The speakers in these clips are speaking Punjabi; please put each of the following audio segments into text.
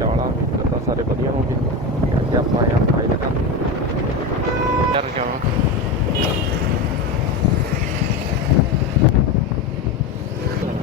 ਚਾਲਾ ਵੀ ਕਰਦਾ ਸਾਰੇ ਵਧੀਆ ਹੋ ਗਏ ਅੱਜ ਆਪਾਂ ਆਇਆ ਫਾਈਲ ਦਾ ਚੱਲ ਜਾਵਾਂ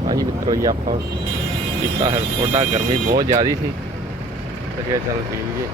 ਭਾਈ ਮਿੱਤਰੋ ਜੀ ਆਪਾਂ ਕੀਤਾ ਹੈ ਥੋੜਾ ਗਰਮੀ ਬਹੁਤ ਜ਼ਿਆਦੀ ਸੀ। ਤੇ ਚੱਲ ਪੀ ਲਈਏ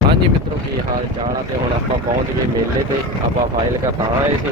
ਹਾਂਜੀ ਮਿੱਤਰੋ ਕੀ ਹਾਲ ਚਾਲ ਆ? ਤੇ ਹੁਣ ਆਪਾਂ ਪਹੁੰਚ ਗਏ ਮੇਲੇ ਤੇ। ਆਪਾਂ ਫਾਈਲ ਕਾ ਤਾਂ ਆਏ ਸੀ।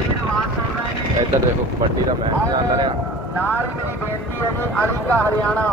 ਇੱਧਰ ਦੇਖੋ ਕਬੱਡੀ ਦਾ ਮੈਚ ਚੱਲ ਰਿਹਾ। ਨਾਲ ਮੇਰੀ ਬੇਨਤੀ ਹੈ ਜੀ ਅਲੀਕਾ ਹਰਿਆਣਾ।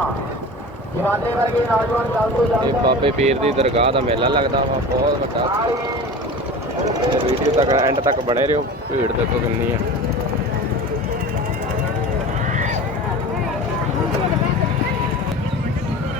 ਜਵਾਨੇ ਵਰਗੇ ਨੌਜਵਾਨ ਚੱਲ ਤੋਂ ਇਹ ਬਾਬੇ ਪੀਰ ਦੀ ਦਰਗਾਹ ਦਾ ਮੇਲਾ ਲੱਗਦਾ ਵਾ ਬਹੁਤ ਵੱਡਾ। ਵੀਡੀਓ ਤੱਕ ਐਂਡ ਤੱਕ ਬਣੇ ਰਹੋ ਭੀੜ ਦੇਖੋ ਕਿੰਨੀ ਆ।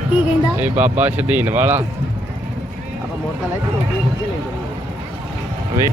ਕੀ ਕਹਿੰਦਾ? ਇਹ ਬਾਬਾ ਸ਼ਦੀਨ ਵਾਲਾ। ਆਪਾਂ ਮੋਟਰਸਾਈਕਲ ਲੈ ਕੇ ਰੋਟੀ ਕਿੱਥੇ ਲੈ ਵੇ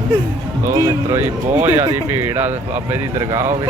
ਲੋ ਮਿੱਤਰੋ ਜੀ ਬਹੁਤ ਜ਼ਿਆਦੀ ਭੀੜ ਆ ਬਾਬੇ ਦੀ ਦਰਗਾਹ ਹੋਵੇ।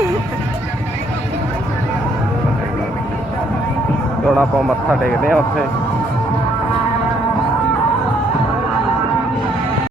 ਹੁਣ ਆਪਾਂ ਮੱਥਾ ਟੇਕਦੇ ਆ ਉੱਥੇ।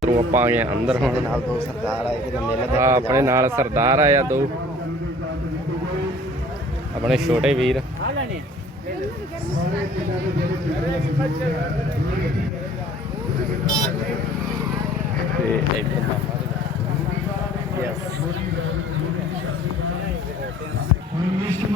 ਤੋਂ ਆਪਾਂ ਆ ਗਏ ਅੰਦਰ ਹੁਣ। ਨਾਲ ਦੋ ਸਰਦਾਰ ਆਏ ਕਿ ਮੇਲੇ ਆ ਆਪਣੇ ਨਾਲ ਸਰਦਾਰ ਆਇਆ ਦੋ। ਆਪਣੇ ਛੋਟੇ ਵੀਰ। ਤੇ ਮਾਮਾ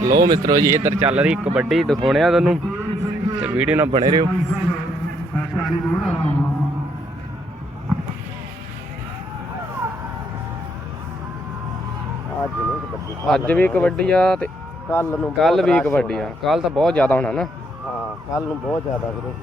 ਲੋ ਮਿੱਤਰੋ ਜੀ ਇੱਧਰ ਚੱਲ ਰਹੀ ਕਬੱਡੀ ਦਿਖਾਉਣੇ ਆ ਤੁਹਾਨੂੰ ਤੇ ਵੀਡੀਓ ਨਾਲ ਬਣੇ ਰਹੋ। ਅੱਜ ਨਹੀਂ ਕਬੱਡੀ ਅੱਜ ਵੀ ਕਬੱਡੀ ਆ ਤੇ ਕੱਲ ਨੂੰ ਕੱਲ ਵੀ ਕਬੱਡੀ ਆ। ਕੱਲ ਤਾਂ ਬਹੁਤ ਜ਼ਿਆਦਾ ਹੋਣਾ ਨਾ। ਹਾਂ ਕੱਲ ਨੂੰ ਬਹੁਤ ਜ਼ਿਆਦਾ ਵੀਰੇ।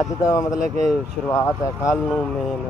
ਅੱਜ ਤਾਂ ਮਤਲਬ ਕਿ ਸ਼ੁਰੂਆਤ ਹੈ ਕੱਲ ਨੂੰ ਮੇਨ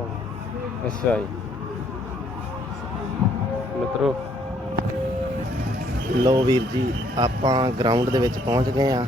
ਅੱਛਾ ਜੀ। ਮਿੱਤਰੋ। ਲੋ ਵੀਰ ਜੀ, ਆਪਾਂ ਗਰਾਊਂਡ ਦੇ ਵਿੱਚ ਪਹੁੰਚ ਗਏ ਆ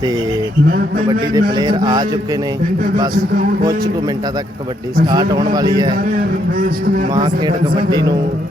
ਤੇ ਕਬੱਡੀ ਦੇ ਪਲੇਅਰ ਆ ਚੁੱਕੇ ਨੇ। ਬਸ ਕੁਝ ਕੁ ਮਿੰਟਾਂ ਤੱਕ ਕਬੱਡੀ ਸਟਾਰਟ ਹੋਣ ਵਾਲੀ ਹੈ। ਮਾਂ ਖੇਡ ਕਬੱਡੀ ਨੂੰ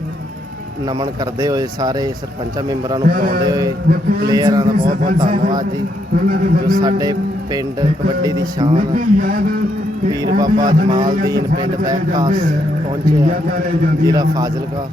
ਨਮਨ ਕਰਦੇ ਹੋਏ ਸਾਰੇ ਸਰਪੰਚਾਂ ਮੈਂਬਰਾਂ ਨੂੰ ਬੁਲਾਉਂਦੇ ਹੋਏ ਪਲੇਅਰਾਂ ਦਾ ਬਹੁਤ ਬਹੁਤ ਧੰਨਵਾਦ ਜੀ, ਜੋ ਸਾਡੇ ਪਿੰਡ ਕਬੱਡੀ ਦੀ ਸ਼ਾਨ ਵੀਰ ਬਾਬਾ ਜਮਾਲਦੀਨ ਪਿੰਡ ਬੈਖਾਸ ਪਹੁੰਚਿਆ ਜ਼ਿਲ੍ਹਾ ਫਾਜ਼ਿਲਕਾ।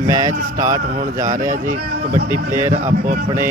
ਮੈਚ ਸਟਾਰਟ ਹੋਣ ਜਾ ਰਿਹਾ ਜੀ। ਕਬੱਡੀ ਪਲੇਅਰ ਆਪੋ ਆਪਣੇ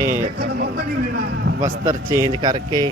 ਵਸਤਰ ਚੇਂਜ ਕਰਕੇ,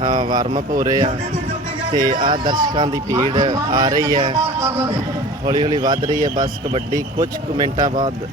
ਹਾਂ ਵਾਰਮ ਅਪ ਹੋ ਰਹੇ ਆ। ਤੇ ਆ ਦਰਸ਼ਕਾਂ ਦੀ ਭੀੜ ਆ ਰਹੀ ਹੈ। ਹੌਲੀ ਹੌਲੀ ਵੱਧ ਰਹੀ ਹੈ। ਬਸ ਕਬੱਡੀ ਕੁਝ ਕੁ ਮਿੰਟਾਂ ਬਾਅਦ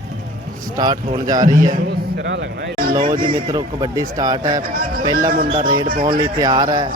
ਸਟਾਰਟ ਹੋਣ ਜਾ ਰਹੀ ਹੈ। ਸਿਰਾ ਲੱਗਣਾ ਇਹ। ਲੋ ਜੀ ਮਿੱਤਰੋ ਕਬੱਡੀ ਸਟਾਰਟ ਹੈ। ਪਹਿਲਾ ਮੁੰਡਾ ਰੇਡ ਪਾਉਣ ਲਈ ਤਿਆਰ ਹੈ।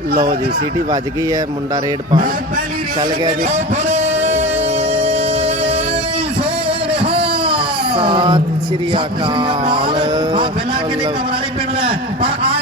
ਲੋ ਜੀ ਸੀਟੀ ਵੱਜ ਗਈ ਹੈ ਮੁੰਡਾ ਰੇਡ ਪਾਉਣ। ਚੱਲ ਗਿਆ ਜੀ। ਸਤਿ ਸ੍ਰੀ ਅਕਾਲ। ਮਤਲਬ ਵਾਲੇ ਪਿੰਡ ਦਾ ਹੈ, ਪਰ ਆ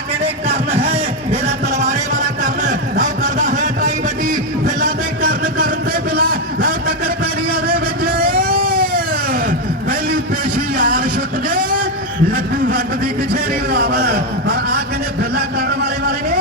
ਵੱਟ ਦੀ ਕਛੇਰੀ ਵਾਵਾ ਪਰ ਆ ਕਹਿੰਦੇ ਬਿੱਲਾ ਕਰਨ ਵਾਲੇ ਵਾਲੇ ਨੇ।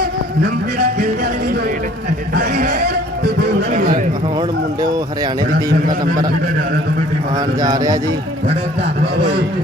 ਦਾ ਖੇਡ ਵਾਲੇ ਦੀ ਜੋ। ਆਈ ਰੇਡ ਤੇ ਦੋ ਨਹੀਂ ਹੁਣ ਮੁੰਡੇ ਉਹ ਹਰਿਆਣੇ ਦੀ ਟੀਮ ਦਾ ਨੰਬਰ ਆਉਣ ਜਾ ਰਿਹਾ ਜੀ। ਬੜੇ ਧੰਨਵਾਦ।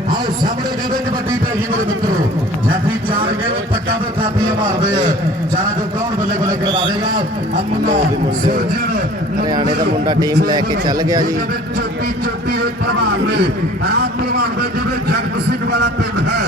ਆਓ ਸਾਹਮਣੇ ਦੇ ਵਿੱਚ ਵੱਡੀ ਪੇਸ਼ੀ ਮੇਰੇ ਮਿੱਤਰੋ। ਜਾਫੀ ਚਾਰ ਗਏ ਪੱਟਾਂ ਤੇ ਥਾਪੀਆਂ ਮਾਰਦੇ ਆ। ਚਾਰਾਂ ਤੋਂ ਕੌਣ ਬੱਲੇ ਬੱਲੇ ਕਰਵਾ ਦੇਗਾ? ਅਮਨਾ ਸੁਰਜਣ। ਹਰਿਆਣੇ ਦਾ ਮੁੰਡਾ ਟੀਮ ਲੈ ਕੇ ਚੱਲ ਗਿਆ ਜੀ। ਚੋਟੀ ਚੋਟੀ ਦੇ ਪ੍ਰਭਾਵ ਨੇ। ਆਪ ਪ੍ਰਭਾਵ ਦੇ ਜਿਹੜੇ ਜਗਤ ਸਿੰਘ ਵਾਲਾ ਪਿੰਡ ਹੈ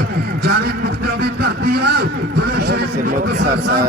ਜਾਨੀ ਮੁਕਤਿਆਂ ਦੀ ਧਰਤੀ ਹੈ ਜਿਹੜੇ ਸ਼੍ਰੀ ਸ੍ਰੀ ਸਾਹਿਬ।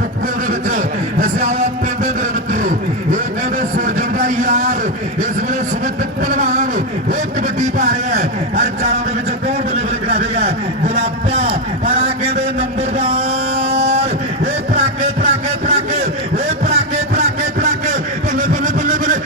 ਪੁੱਕੋ ਪਿੰਡ ਦੇ ਮਿੱਤਰੋ ਇਹ ਕਹਿੰਦੇ ਸੁਰਜਣ ਦਾ ਯਾਰ, ਇਸ ਵੇਲੇ ਸੁਮਿਤ ਪਹਿਲਵਾਨ ਉਹ ਕਬੱਡੀ ਪਾ ਰਿਹਾ ਹੈ। ਹਰ ਚਾਰਾਂ ਦੇ ਵਿੱਚ ਕੌਣ ਬੱਲੇ ਬੱਲੇ ਕਰਾਵੇਗਾ ਗੁਲਾਬਾ ਪਰ ਆ ਕਹਿੰਦੇ ਨੰਬਰਦਾਰ। ਇਹ ਪਰਾਕੇ ਪਰਾਕੇ ਪਰਾਕੇ ਇਹ ਪਰਾਕੇ ਪਰਾਕੇ ਪਰਾਕੇ। ਬੱਲੇ ਬੱਲੇ ਬੱਲੇ ਬੱਲੇ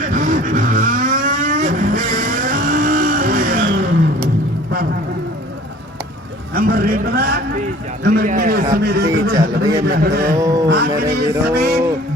ਨੰਬਰ ਰੇਟ ਦਾ ਨੰਬਰ ਕਿਹੜੇ ਸਮੇਂ ਦੇ ਧਰਤੀ ਚੱਲ ਰਹੀ ਹੈ ਮਿੱਤਰੋ, ਮੇਰੇ ਵੀਰੋ।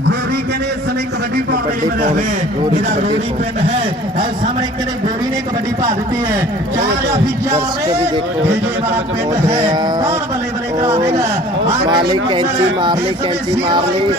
ਗੋਰੀ ਕਹਿੰਦੇ ਇਸ ਸਮੇਂ ਕਬੱਡੀ ਪਾਉਣ ਕਬੱਡੀ ਲਈ ਬਣਾ ਪਾਉਣ, ਹੈ ਗੋਰੀ ਇਹਦਾ ਕਬੱਡੀ ਗੋਰੀ ਪਿੰਡ ਹੈ ਇਹ ਸਾਹਮਣੇ ਕਹਿੰਦੇ ਗੋਰੀ ਨੇ ਕਬੱਡੀ ਪਾ ਦਿੱਤੀ ਹੈ ਚਾਰ ਜਾਫੀ ਚਾਰ ਦਰਸ਼ਕ ਵੀ ਦੇਖੋ, ਇਹ ਵਾਲਾ ਪਿੰਡ ਪਹੁੰਚ ਹੈ ਰਿਹਾ। ਕੌਣ ਬੱਲੇ ਬੱਲੇ ਕਰਾਵੇਗਾ ਉਹ ਮਾਰ ਲਈ ਕੈਂਚੀ ਮਾਰ ਲਈ ਕੈਂਚੀ ਮਾਰ ਲਈ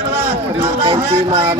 ਕੈਂਚੀ ਮਾਰ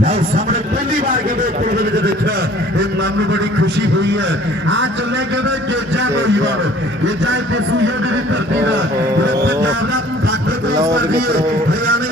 ਲਓ ਸਾਹਮਣੇ ਪਹਿਲੀ ਵਾਰ ਕਿਤੇ ਪੁਲ ਦੇ ਵਿੱਚ ਦੇਖਿਆ। ਇਹ ਮਨ ਨੂੰ ਬੜੀ ਖੁਸ਼ੀ ਹੋਈ ਹੈ। ਆ ਚੱਲੇ ਕਿਤੇ ਜੇਜਾ ਕੋਈ ਵਾਰ ਜੇਜਾ ਇੱਥੇ ਸੂਹੇ ਦੀ ਧਰਤੀ ਦਾ। ਪੰਜਾਬ ਦਾ ਡਾਕਟਰ ਹਰਿਆਣੇ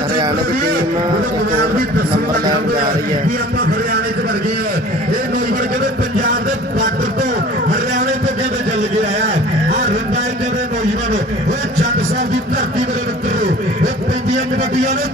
ਆਪਾਂ ਹਰਿਆਣੇ ਚ ਵਰਗੇ ਆ ਇਹ ਨੌਜਵਾਨ ਕਿਤੇ ਪੰਜਾਬ ਦੇ ਡਾਕਟਰ ਤੋਂ ਹਰਿਆਣੇ ਤੋਂ ਕਿਤੇ ਚੱਲ ਕੇ ਆਇਆ ਆ ਰੰਦਾ ਕਿਤੇ ਨੌਜਵਾਨ ਉਹ ਚੰਦ ਸਾਹਿਬ ਦੀ ਧਰਤੀ ਦੇ ਉੱਤੇ ਉਹ ਪਿੰਡੀਆਂ ਕਬੱਡੀਆਂ ਨੇ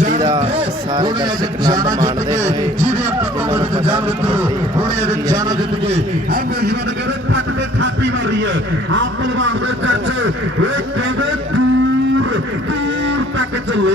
ਕਬੱਡੀ ਦਾ ਸਾਰੇ ਦਰਸ਼ਕ ਆਨੰਦ ਮਾਣਦੇ ਹੋਏ। ਆਪਾਂ ਜਿਨ੍ਹਾਂ ਨੂੰ ਪਤਾ ਕਬੱਡੀ ਜਿੱਤ ਪੱਟ ਤੇ ਥਾਪੀ ਮਾਰ ਹੈ। ਆ ਪਹਿਲਵਾਨ ਦੇ ਚਰਚੇ ਇਹ ਕਹਿੰਦੇ ਦੂਰ ਦੂਰ ਤੱਕ ਚੱਲੇ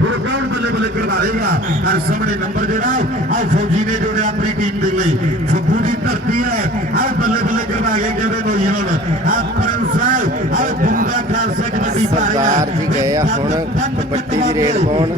ਉਹ ਕੌਣ ਬੱਲੇ ਬੱਲੇ ਕਰਵਾਏਗਾ ਹਰ ਸਾਹਮਣੇ ਨੰਬਰ ਜਿਹੜਾ ਆ ਫੌਜੀ ਨੇ ਜੋੜਿਆ ਆਪਣੀ ਟੀਮ ਦੇ ਲਈ ਫੱਬੂ ਦੀ ਧਰਤੀ ਹੈ ਆ ਬੱਲੇ ਬੱਲੇ ਕਰਵਾ ਕੇ ਕਹਿੰਦੇ ਨੌਜਵਾਨ ਆ ਪਰਮ ਸਾਹਿਬ ਆ ਬੁੰਦਾ ਖਾਲਸਾ ਕਬੱਡੀ ਪਾ ਰਿਹਾ ਸਰਦਾਰ ਜੀ ਗਏ ਆ ਹੁਣ, ਕਬੱਡੀ ਦੀ ਰੇਡ ਪਾਉਣ।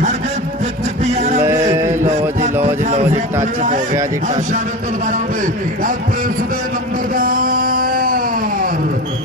ਲੈ ਲਓ ਜੀ ਲਓ ਜੀ ਲਓ ਜੀ ਟੱਚ ਹੋ ਗਿਆ ਜੀ ਟੱਚ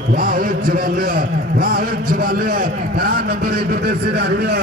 ਵਾਹ ਜਵਾਲਿਆ ਵਾਹ ਜਵਾਲਿਆ ਆ ਨੰਬਰ ਇੱਧਰ ਦੇ ਸਿਰ ਆ ਰਿਹਾ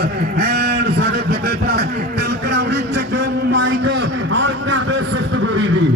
ਐਨ ਸਾਡੇ ਵੱਡੇ ਭਰਾ ਦਿਲ ਕਰਾਉਣੀ ਚੱਗੋ ਮਾਈਕ ਔਰ ਕਰਦੇ ਸਿਫਤ ਗੋਰੀ ਦੀ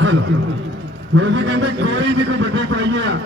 ਹਲੋ ਉਹ ਵੀ ਕਹਿੰਦੇ ਗੋਰੀ ਦੀ ਕੋਈ ਵੱਡੀ ਪਾਈ ਆ।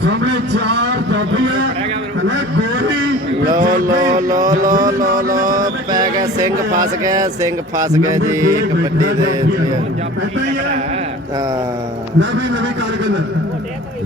ਸਾਹਮਣੇ ਚਾਰ ਚੌਥੀ ਲੋ ਲੋ ਲੋ ਲੋ ਲੋ ਲੋ ਪੈ ਗਿਆ ਸਿੰਘ ਫਸ ਗਿਆ ਸਿੰਘ ਫਸ ਗਿਆ ਜੀ ਕਬੱਡੀ ਦੇ। ਹੀ। ਹੈ ਹਾਂ ਨਵੀਂ ਨਵੀਂ ਗੱਲ ਗੱਲ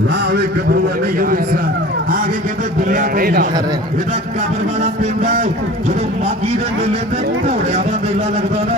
ਲਾਵੇ ਗੱਭਰੂਆ ਨਹੀਂ ਹੋਈਸਾ ਆਗੇ ਕਹਿੰਦੇ ਦੁੱਲਾ ਹਰੇ। ਇਹਦਾ ਕਬਰ ਵਾਲਾ ਪਿੰਡ ਜਦੋਂ ਮਾਗੀ ਦੇ ਮੇਲੇ ਤੇ ਘੋੜਿਆਂ ਦਾ ਮੇਲਾ ਲੱਗਦਾ ਨਾ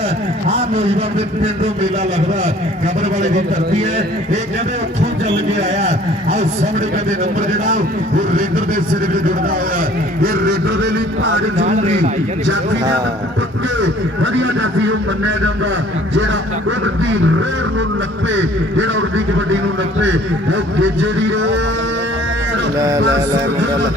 ਆਹ ਨੌਜਵਾਨ ਦੇ ਪਿੰਡੋਂ ਮੇਲਾ ਲੱਗਦਾ। ਕਬਰ ਵਾਲੇ ਦੀ ਧਰਤੀ ਹੈ। ਇਹ ਕਹਿੰਦੇ ਉੱਥੋਂ ਚੱਲ ਕੇ ਆਇਆ। ਆਹ ਸਾਹਮਣੇ ਕਹਿੰਦੇ ਨੰਬਰ ਜਿਹੜਾ ਉਹ ਰੇਡਰ ਦੇ ਸਿਰ ਵਿੱਚ ਜੁੜਦਾ ਹੋਇਆ। ਇਹ ਰੇਡਰ ਦੇ ਲਈ ਭਾਗ ਜ਼ਰੂਰੀ ਜਾਤੀ ਦਾ ਪੱਕੇ। ਵਧੀਆ ਜਾਤੀ ਉਹ ਮੰਨਿਆ ਜਾਂਦਾ। ਜਿਹੜਾ ਉੜਦੀ ਰੇਡ ਨੂੰ ਨੱਪੇ ਜਿਹੜਾ ਉੜਦੀ ਕਬੱਡੀ ਨੂੰ ਨੱਪੇ ਉਹ ਗੇਜੇ ਦੀ ਰੇਡ ਲੈ, ਲੈ, ਲੈ, ਲੈ।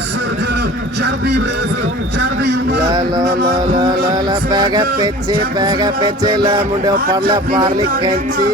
ਸਰਜਨ ਚੜਦੀ ਰੇਸ ਚੜਦੀ ਉਮਰ ਲੈ ਲੋ ਲੋ ਲੋ ਲੋ ਪੈ ਗਿਆ ਪਿੱਛੇ ਪੈ ਗਿਆ ਪਿੱਛੇ ਲੈ ਮੁੰਡਿਓ ਫੜ ਲੈ ਪਾਰ ਲਈ ਕੈਂਚੀ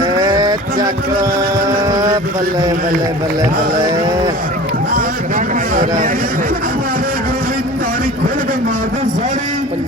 ਏ ਚੱਕ ਬੱਲੇ ਬੱਲੇ ਬੱਲੇ ਬੱਲੇ ਤਾੜੀ ਖੋਲ ਕੇ ਮਾਰਦਾ ਸਾਰੀ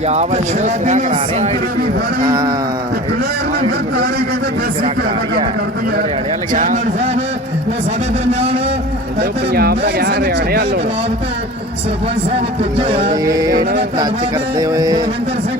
ਪੰਜਾਬ ਵਾਲੇ ਮੁੰਡੇ ਸਿਰਾ ਕਰਾ ਰਹੇ ਆ ਆਈਡੀ ਹਾਂ ਫਿਰ ਤਾੜੀ ਕਹਿੰਦੇ ਘਿਓ ਦਾ ਕੰਮ ਕਰਦੀ ਹੈ ਹਰਿਆਣੇ ਵਾਲ ਗਿਆ। ਚੈਨਲ ਸਾਹਿਬ ਨੇ ਸਾਡੇ ਦਰਮਿਆਨ ਪੰਜਾਬ ਦਾ ਗਿਆ ਹਰਿਆਣੇ ਤੋਂ ਸਰਪੰਚ ਸਾਹਿਬ ਪੁੱਜੇ ਆ। ਇਹ ਟੱਚ ਕਰਦੇ ਹੋਏ ਰਵਿੰਦਰ ਸਿੰਘ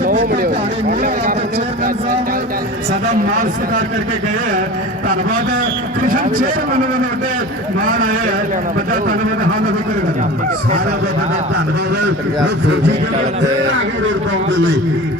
ਸਾਡਾ ਮਾਨ ਸਤਿਕਾਰ ਕਰਕੇ ਗਏ ਹੈ ਧੰਨਵਾਦ। ਕ੍ਰਿਸ਼ਨ ਚੇਅਰਮੈਨ ਦੇ ਵੱਡੇ ਮਾਨ ਆਏ ਹੈ ਵੱਡਾ ਧੰਨਵਾਦ। ਹਾਂ ਨਵੀਂ ਕਰੇਗਾ। ਸਾਰਿਆਂ ਦਾ ਵੱਡਾ ਧੰਨਵਾਦ। ਫੌਜੀ ਨਹੀਂ ਚੱਲਦੇ। ਆਗੇ ਰੋਡ ਪਾਉਣ ਦੇ ਲਈ।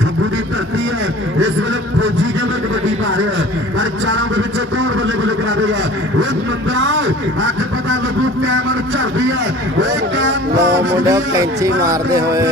ਖੱਬੂ ਦੀ ਧਰਤੀ ਹੈ। ਇਸ ਵੇਲੇ ਫੌਜੀ ਕਹਿੰਦੇ ਕਬੱਡੀ ਪਾ ਰਿਹਾ ਹੈ ਪਰ ਚਾਰਾਂ ਦੇ ਵਿੱਚ ਕੌਣ ਬੱਲੇ ਬੱਲੇ ਕਰਾ ਦੇਗਾ? ਉਹ ਮੰਦਾਓ ਅੱਜ ਪਤਾ ਲੱਗੂ ਕੈਮਰ ਝੜਦੀ ਹੈ। ਉਹ ਕੈਮਰ ਲੋ ਮੁੰਡਿਓ ਕੈਂਚੀ ਮਾਰਦੇ ਹੋਏ।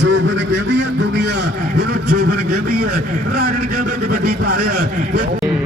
ਜੋਬਨ ਕਹਿੰਦੀ ਹੈ ਦੁਨੀਆ। ਇਹਨੂੰ ਜੋਬਨ ਕਹਿੰਦੀ ਹੈ ਰਾਜਨ ਕਹਿੰਦੇ ਕਬੱਡੀ ਪਾ ਰਿਹਾ ਹੈ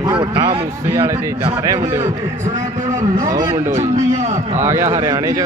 ਮੋਟਾ ਮੂਸੇ ਵਾਲੇ ਦੇ ਚੱਲ ਰਹੇ ਮੁੰਡੇ ਉਹ। ਮੁੰਡੋ ਜੀ। ਆ ਗਿਆ ਹਰਿਆਣੇ ਚ।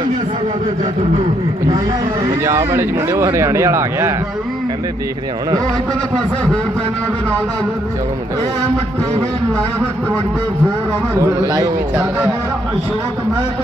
ਪੰਜਾਬ ਵਾਲੇ ਚ ਮੁੰਡੇ ਉਹ ਹਰਿਆਣੇ ਵਾਲਾ ਆ ਗਿਆ। ਕਹਿੰਦੇ ਦੇਖਦੇ ਆ ਹੁਣ। ਉਹ ਇੱਧਰਲੇ ਪਾਸੇ ਹੋਰ ਚੈਨਲ ਦੇ ਨਾਲ ਦਾ ਚਲੋ ਮੁੰਡੇ AM TV live 24 hour live ਵੀ ਚੱਲ ਰਿਹਾ। ਅਸ਼ੋਕ ਮਹਿਕ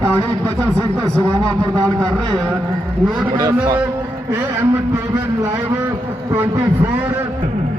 ਟਾਣੀ ਬਚਨ ਸਿੰਘ ਦਾ ਸੇਵਾਵਾਂ ਪ੍ਰਦਾਨ ਕਰ ਰਹੇ ਆ। ਨੋਟ ਕਰ ਲਓ। AM TV ਲਾਈਵ 24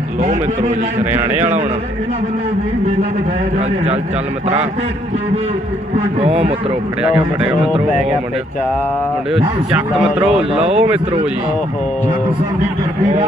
ਲੋ ਮਿੱਤਰੋ ਜੀ ਹਰਿਆਣੇ ਵਾਲਾ ਹੁਣ। ਇਹਨਾਂ ਵੱਲੋਂ ਵੀ ਮੇਲਾ ਦਿਖਾਇਆ ਜਾ ਚੱਲ- ਰਿਹਾ ਚੱਲ- ਚੱਲ ਮਿੱਤਰਾ। ਲੋ ਮਿੱਤਰੋ ਫੜਿਆ ਗਿਆ ਫੜਿਆ ਗਿਆ ਮਿੱਤਰੋ ਉਹ ਮੁੰਡੇ ਮੁੰਡਿਓ ਚੱਕ ਮਿੱਤਰੋ ਲਓ ਮਿੱਤਰੋ ਜੀ। ਓਹੋ।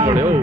ਮੁੰਡਿਓ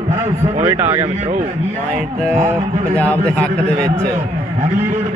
ਪੁਆਇੰਟ ਆ ਗਿਆ ਮਿੱਤਰੋ। ਪੁਆਇੰਟ ਪੰਜਾਬ ਦੇ ਹੱਕ ਦੇ ਵਿੱਚ।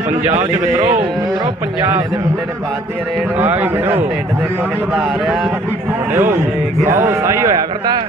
ਪੰਜਾਬ ਚ ਮਿੱਤਰੋ ਮਿੱਤਰੋ ਪੰਜਾਬ। ਦੇ ਮੁੰਡੇ ਨੇ ਪਾਤੀ ਰੇਡ ਆ ਗਈ ਮਿੱਤਰੋ। ਢਿੱਡ ਦੇ ਕੋਲ ਵਧਾ ਰਿਹਾ ਗਿਆ ਆਓ ਸਹੀ ਹੋਇਆ ਫਿਰਦਾ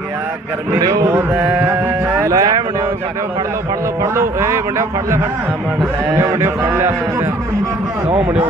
ਗਿਆ ਗਰਮੀ। ਬਹੁਤ ਹੈ। ਲੈ ਮੁੰਡਿਓ ਲਓ, ਫੜ ਲਓ ਫੜ ਲਓ ਫੜ ਲਓ। ਏ ਮੁੰਡਿਓ ਫੜ ਲੈ ਫੜ। ਅਮਨ ਹੈ ਮੁੰਡਿਓ ਫੜ ਲਿਆ ਫੜ ਲਿਆ। ਲਓ ਮੁੰਡਿਓ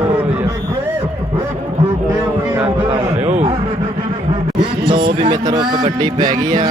ਲੋ ਵੀ ਮਿੱਤਰੋ ਕਬੱਡੀ ਪੈ ਗਈ ਆ।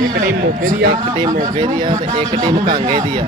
ਇੱਕ ਟੀਮ ਮੋਗੇ ਦੀ ਆ। ਇੱਕ ਟੀਮ ਮੋਗੇ ਦੀ ਆ ਤੇ ਇੱਕ ਟੀਮ ਕਾਂਗੇ ਦੀ ਆ।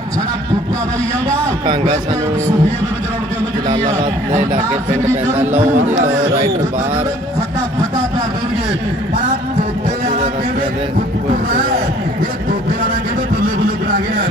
ਕਾਂਗਾ ਸਾਨੂੰ ਜਲਾਲਾਬਾਦ ਦੇ ਲਾਗੇ ਪਿੰਡ ਪੈਂਦਾ ਲਓ ਜੀ ਲਓ ਰਾਈਡਰ ਬਾਹਰ। ਫਟਾ ਫਟਾ ਭਰ ਦੇਣਗੇ ਬੜਾ ਤੋਤੇ ਵਾਲਾ ਕਹਿੰਦੇ ਇਹ ਤੋਤੇ ਵਾਲਾ ਕਹਿੰਦੇ ਬੱਲੇ ਬੱਲੇ ਕਰਾ ਗਿਆ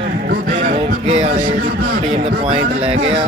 ਮੋਗੇ ਵਾਲੇ ਟੀਮ ਦੇ ਪੁਆਇੰਟ ਲੈ ਗਏ ਆ।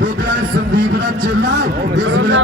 ਤੋਤੇ ਸੰਦੀਪ ਦਾ ਚੇਲਾ ਇਸ ਵੇਲੇ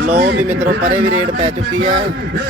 ਲੋ ਵੀ ਮਿੱਤਰੋ, ਪਰੇ ਵੀ ਰੇਡ ਪੈ ਚੁੱਕੀ ਆ ਇਹ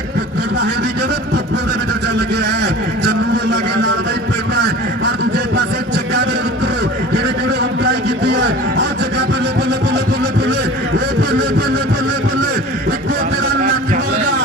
ਕੁੱਕਰ ਹੈ ਵੀ ਕਹਿੰਦੇ ਪੱਪਰ ਦੇ ਵਿੱਚ ਚੱਲ ਗਿਆ ਹੈ ਜੰਨੂ ਦੇ ਲਾਗੇ ਨਾਲ ਦਾ ਹੀ ਪਿੰਡ ਹੈ ਪਰ ਦੂਜੇ ਪਾਸੇ ਜੱਗਾ ਦੇ ਮਿੱਤਰੋ ਜਿਹੜੇ ਜਿਹੜੇ ਹੰਕਾਈ ਕੀਤੀ ਹੈ ਆ ਜੱਗਾ ਬੱਲੇ ਬੱਲੇ ਬੱਲੇ ਬੱਲੇ ਬੱਲੇ ਉਹ ਬੱਲੇ ਬੱਲੇ ਬੱਲੇ ਬੱਲੇ ਇੱਕੋ ਤੇਰਾ ਨੱਕ ਮੋਗਾ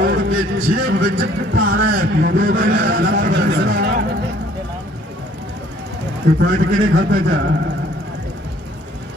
ਮੋੜ ਕੇ ਜੇਬ ਵਿੱਚ ਪਾਣਾ ਲੱਖ ਬੰਸਰਾ ਇਹ ਪੁਆਇੰਟ ਕਿਹੜੇ ਖਾਤੇ ਚ ਆ?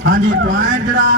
ਹਾਂਜੀ ਪੁਆਇੰਟ ਜਿਹੜਾ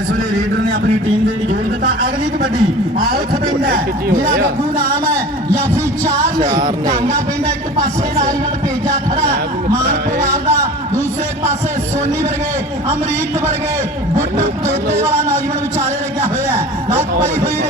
ਇਸ ਵੇਲੇ ਰੇਡਰ ਨੇ ਆਪਣੀ ਟੀਮ ਦੇ ਵਿੱਚ ਜੋੜ ਦਿੱਤਾ। ਅਗਲੀ ਕਬੱਡੀ ਆਓ ਖਪਿੰਦਾ ਜਿਹੜਾ ਬੱਬੂ ਨਾਮ ਹੈ ਯਾਫੀ ਚਾਰ ਨੇ। ਕਾਂਗਾ ਪਿੰਡ ਇੱਕ ਪਾਸੇ ਨਾਰੀਵਲ ਭੇਜਿਆ ਖੜਾ। ਮਾਨ ਪਰਿਵਾਰ ਦਾ ਦੂਸਰੇ ਪਾਸੇ ਸੋਨੀ ਵਰਗੇ ਅਮਰੀਕ ਵਰਗੇ ਗੁੱਟ ਤੋਤੇ ਵਾਲਾ ਨੌਜਵਾਨ ਵਿਚਾਲੇ ਲੱਗਿਆ ਹੋਇਆ ਹੈ। ਲੱਤ ਪਈ ਹੋਈ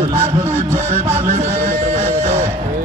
ਪਰ ਦੂਜੇ ਪਾਸੇ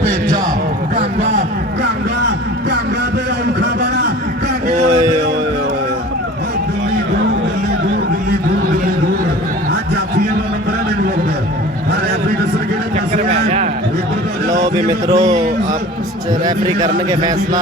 ਭੇਜਾ ਕਾਂਗਾ ਕਾਂਗਾ ਕਾਂਗਾ ਤੇ ਔਖਾ ਬਣਾ ਓਏ ਓਏ ਓਏ ਦਿੱਲੀ ਦੂਰ ਦਿੱਲੀ ਦੂਰ ਦਿੱਲੀ ਦੂਰ ਦਿੱਲੀ ਦੂਰ ਅੱਜ ਜਾਫੀਆਂ ਦਾ ਨੰਬਰ ਹੈ ਮੈਨੂੰ ਲੱਗਦਾ ਪਰ ਰੈਫਰੀ ਦੱਸਣ ਕਿਹੜੇ ਪਾਸੇ ਹੈ ਲੋ ਵੀ ਮਿੱਤਰੋ, ਆਪ ਚ ਰੈਫਰੀ ਕਰਨਗੇ ਫੈਸਲਾ।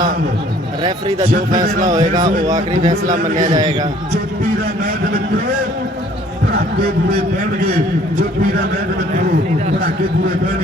ਰੈਫਰੀ ਦਾ ਜੋ ਫੈਸਲਾ ਹੋਏਗਾ, ਉਹ ਆਖਰੀ ਫੈਸਲਾ ਮੰਨਿਆ ਜਾਏਗਾ। ਜੋਤੀ ਦਾ ਮੈਚ ਮਿੱਤਰੋ ਭੜਾਕੇ ਪੂਰੇ ਪੈਣਗੇ ਜੋਤੀ ਦਾ ਮੈਚ ਮਿੱਤਰੋ ਭੜਾਕੇ ਪੂਰੇ ਪੈਣਗੇ ਹਰ ਫੈਸਲਾ ਜੋ ਕਰਨਾ ਸਹੀ ਕਰਨਾ ਡਾਕਟਰ ਬੜੇ ਸਿਆਣੇ ਆ। ਫੈਸਲਾ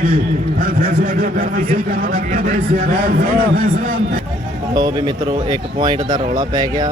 ਲੋ ਵੀ ਮਿੱਤਰੋ, ਇੱਕ ਪੁਆਇੰਟ ਦਾ ਰੌਲਾ ਪੈ ਗਿਆ।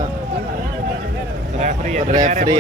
ਰੈਫਰੀ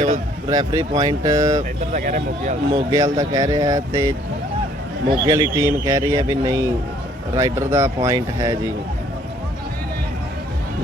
ਰੈਫਰੀ ਪੁਆਇੰਟ ਇੱਧਰ ਦਾ ਕਹਿ ਰਿਹਾ ਹੈ ਤੇ ਮੋਗੇ ਵਾਲੀ ਟੀਮ ਕਹਿ ਰਹੀ ਹੈ ਵੀ ਨਹੀਂ ਰਾਈਡਰ ਦਾ ਪੁਆਇੰਟ ਹੈ ਜੀ।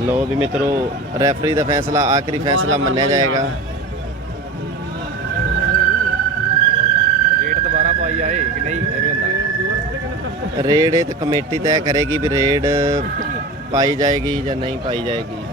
ਲੋ ਵੀ ਮਿੱਤਰੋ ਰੈਫਰੀ ਦਾ ਫੈਸਲਾ, ਆਖਰੀ ਫੈਸਲਾ ਮੰਨਿਆ ਜਾਏਗਾ। ਰੇਟ ਦੁਬਾਰਾ ਪਾਈ ਆਏ ਕਿ ਨਹੀਂ ਐਵੇਂ ਹੁੰਦਾ। ਰੇਡ ਇਹ ਤਾਂ ਕਮੇਟੀ ਤੈਅ ਕਰੇਗੀ ਵੀ ਰੇਡ ਪਾਈ ਜਾਏਗੀ ਜਾਂ ਨਹੀਂ ਪਾਈ ਜਾਏਗੀ।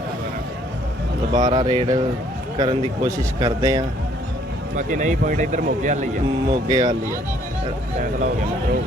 ਦੁਬਾਰਾ ਰੇਡ ਕਰਨ ਦੀ ਕੋਸ਼ਿਸ਼ ਕਰਦੇ ਆ ਬਾਕੀ ਨਹੀਂ ਪੁਆਇੰਟ ਇੱਧਰ ਮੋਗੇ ਵਾਲੀ ਹੀ ਆ। ਮੋਗੇ ਵਾਲੀ ਹੈ ਫੈਸਲਾ ਹੋ ਗਿਆ ਮਿੱਤਰੋ।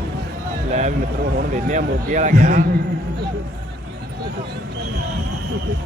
ਲੈ ਵੀ ਮਿੱਤਰੋ ਹੁਣ ਵੇਖਦੇ ਆ ਮੋਗੇ ਵਾਲਾ ਗਿਆ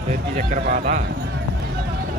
ਫਿਰ ਕੀ ਚੱਕਰ ਪਾਤਾ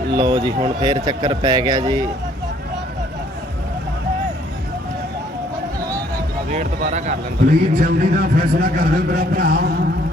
ਲੋ ਜੀ ਹੁਣ ਫੇਰ ਚੱਕਰ ਪੈ ਗਿਆ ਜੀ। ਰੇਟ ਦੁਬਾਰਾ ਕਰ ਲੈਂਦਾ। ਪਲੀਜ਼ ਜਲਦੀ ਦਾ ਫੈਸਲਾ ਕਰ ਦਿਓ ਮੇਰਾ ਭਰਾ।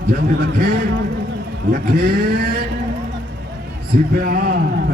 ਜਲਦੀ ਲੱਖੇ ਲੱਖੇ। ਸਿਪਿਆ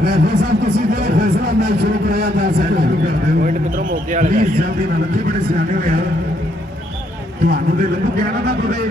ਰੈਫਰ ਸਾਹਿਬ ਤੁਸੀਂ ਜਿਹੜਾ ਫੈਸਲਾ ਮੈਚ ਸ਼ੁਰੂ ਕਰਾਇਆ ਤਾਂ ਸੈਟ ਸ਼ੁਰੂ ਕਰ ਦਿਓ। ਪੁਆਇੰਟ ਮਿੱਤਰੋ ਮੋਗੇ ਵਾਲੇ ਦਾ ਪਲੀਜ਼ ਜਲਦੀ ਨਾਲ ਲੱਖੇ ਬੜੇ ਸਿਆਣੇ ਹੋ ਯਾਰ। ਤੁਹਾਨੂੰ ਤੇ ਲੱਗੂ ਕਹਿਣਾ ਨਾ ਤੁਹਾਡੇ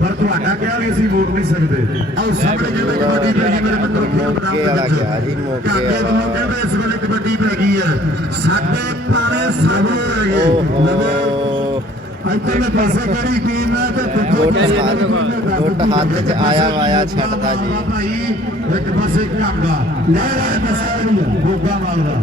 ਪਰ ਤੁਹਾਡਾ ਕਿਹਾ ਵੀ ਅਸੀਂ ਵੋਟ ਨਹੀਂ ਸਕਦੇ। ਆਓ ਸਾਹਮਣੇ ਕਹਿੰਦੇ ਕਬੱਡੀ ਪੈ ਗਈ ਮੇਰੇ ਮਿੱਤਰੋ ਮੋਗੇ ਵਾਲਾ ਗਿਆ ਜੀ, ਮੋਗੇ ਕਾਕੇ ਵੱਲੋਂ। ਕਹਿੰਦੇ ਇਸ ਵੇਲੇ ਕਬੱਡੀ ਪੈ ਗਈ ਹੈ। ਸਾਡੇ ਪਾਣੇ ਸਾਹਮਣੇ ਹੈਗੇ ਓਹੋ ਇੱਧਰਲੇ ਪਾਸੇ ਕਿਹੜੀ ਟੀਮ ਹੈ ਤੇ ਦੂਜੇ ਗੁੱਟ ਪਾਸੇ ਹੱਥ- ਕਿਹੜੀ ਟੀਮ ਹੈ? ਗੁੱਟ ਹੱਥ 'ਚ ਆਇਆ ਵਾਇਆ ਛੱਡਦਾ ਜੀ। ਭਾਈ ਇੱਕ ਪਾਸੇ ਕਾਂਗਾ ਲੈ ਵਾਲੇ ਪਾਸੇ ਮੋਗਾ ਮਾਲਵਾ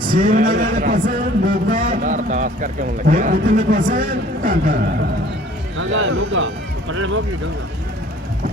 ਸੇਮ ਨਗਰ ਵਾਲੇ ਪਾਸੇ ਮੋਗਾ ਅਰਦਾਸ ਕਰਕੇ ਹੁਣ ਤੇ ਲੱਗਿਆ ਉੱਤਰਲੇ ਪਾਸੇ ਕਾਂਗਾ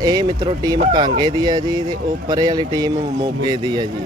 ਇਹ ਮਿੱਤਰੋ ਟੀਮ ਕਾਂਗੇ ਦੀ ਹੈ ਜੀ ਤੇ ਉਹ ਪਰੇ ਵਾਲੀ ਟੀਮ ਮੋਗੇ ਦੀ ਹੈ ਜੀ।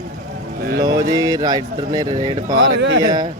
ਲੋ ਜੀ ਰਾਈਡਰ ਨੇ ਰੇਡ ਪਾ ਰੱਖੀ ਹੈ।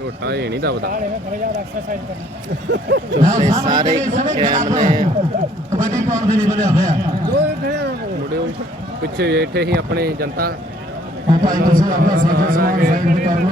ਝੋਟਾ ਇਹ ਨਹੀਂ ਦਬਦਾ। ਝੋਟੇ ਸਾਰੇ ਕੈਮ ਨੇ ਕਬੱਡੀ ਪਾਉਣ ਦੇ ਲਈ ਬਣਿਆ ਹੋਇਆ। ਮੁੜਿਓ ਪਿੱਛੇ ਬੈਠੇ ਸੀ ਆਪਣੇ ਜਨਤਾ।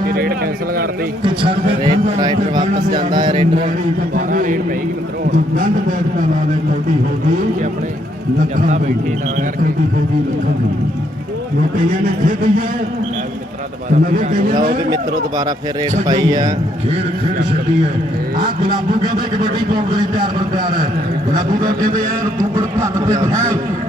ਕਿ ਰੇਟ ਕੈਨਸਲ ਕਰਤੀ। ਦੇ ਰੇਡ ਰਾਈਡਰ ਵਾਪਸ ਜਾਂਦਾ ਹੈ ਰੇਡਰ ਦੁਬਾਰਾ ਰੇਟ ਪਏਗੀ ਮਿੱਤਰੋ ਹੁਣ। ਦੰਦ ਬੈਠ ਕੇ ਨਾਲੇ ਕੌਡੀ ਹੋ ਕਿ ਗਈ ਆਪਣੇ ਜਨਤਾ ਬੈਠੀ ਤਾਂ ਕਰਕੇ। ਹੋ ਗਈ ਲੱਖਾਂ ਦੀ। ਉਹ ਕਈਆਂ ਨੇ ਖੇਡੀ ਹੈ। ਲਓ ਵੀ ਮਿੱਤਰੋ ਦੁਬਾਰਾ ਫਿਰ ਰੇਡ ਪਾਈ ਹੈ ਖੇਡ ਖੇਡ ਛੱਡੀ ਹੈ। ਆ ਗੁਲਾਬੂ ਕਹਿੰਦੇ ਕਬੱਡੀ ਪਾਉਣ ਲਈ ਤਿਆਰ ਬਰ ਤਿਆਰ ਹੈ। ਗੁਲਾਬੂ ਦਾ ਕਹਿੰਦੇ ਯਾਰ ਤੂੰ ਬੜ ਭੰਨ ਤੇ ਹੈ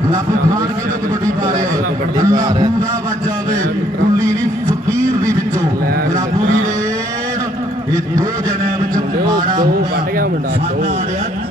ਗੁਲਾਬੂ ਖਾਨ ਕਹਿੰਦੇ ਕਬੱਡੀ ਪਾ ਰਿਹਾ ਹੈ। ਕਬੱਡੀ ਪਾ ਰਿਹਾ। ਗੁਲਾਬੂ ਦਾ ਬੱਚਾ ਵੇ ਕੁੱਲੀ ਨਹੀਂ ਫਕੀਰ ਦੀ ਵਿੱਚੋਂ। ਗੁਲਾਬੂ ਦੀ ਰੇਡ। ਇਹ ਦੋ ਜਣਿਆਂ ਵਿੱਚ ਮਾੜਾ ਦੋ ਗਿਆ ਮੁੰਡਾ,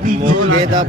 ਮੋਗੇ ਦਾ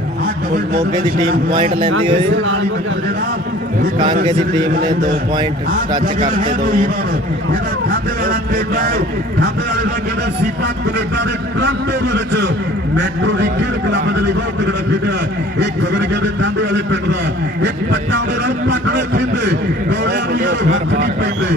ਮੋਗੇ ਦੀ ਟੀਮ ਪੁਆਇੰਟ ਲੈਂਦੀ ਹੋਈ। ਕਾਂਗੇ ਦੀ ਟੀਮ ਨੇ 2 ਪੁਆਇੰਟ ਟੱਚ ਕਰਤੇ ਦੋ। ਜਿਹੜਾ ਖਾਤੇ ਵਾਲਾ ਟੇਡਾ ਹੈ ਖਾਤੇ ਵਾਲੇ ਦਾ ਕਹਿੰਦਾ ਸੀਪਾ ਕੈਨੇਡਾ ਦੇ ਟ੍ਰਾਂਟੋ ਦੇ ਵਿੱਚ ਮੈਟਰੋ ਦੀ ਖੇਡ ਕਲੱਬ ਦੇ ਲਈ ਬਹੁਤ ਤਗੜਾ ਖੇਡਿਆ ਇਹ ਖਬਰ ਕਹਿੰਦੇ ਠਾਂਡੇ ਵਾਲੇ ਪਿੰਡ ਦਾ ਇੱਕ ਪੱਟਾਂ ਦੇ ਨਾਲ ਪੱਟੜੇ ਖਿੰਦੇ ਗੋਲਿਆਂ ਨੂੰ ਇਹ ਹੱਥ ਨਹੀਂ ਪੈਂਦੇ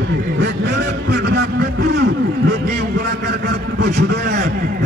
ਇਹ ਕਿਹੜੇ ਪਿੰਡ ਦਾ ਗੱਭਰੂ ਲੋਕੀ ਉਂਗਲਾਂ ਕਰ ਕਰ ਪੁੱਛਦੇ ਆ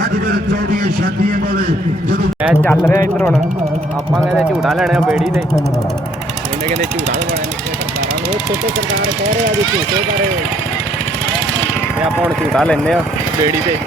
ਅੱਜ ਜਿਹੜੇ ਚੌੜੀਆਂ ਛਾਤੀਆਂ ਵਾਲੇ ਜਦੋਂ ਚੱਲ ਰਿਹਾ ਇੱਧਰ ਹੁਣ। ਆਪਾਂ ਕਹਿੰਦੇ ਝੂਟਾ ਲੈਣਾ ਬੇੜੀ ਤੇ। ਇਹਨੇ ਕਹਿੰਦੇ ਝੂਟਾ ਲਵਾਉਣਾ ਨਿੱਕੇ ਸਰਕਾਰਾਂ ਨੂੰ। ਛੋਟੇ ਸਰਕਾਰ ਕਹਿ ਰਹੇ ਆ ਵੀ ਕਰ ਰਹੇ ਤੇ ਆਪਾਂ ਹੁਣ ਝੂਠਾ ਲੈਂਦੇ ਆ ਬੇੜੀ ਤੇ।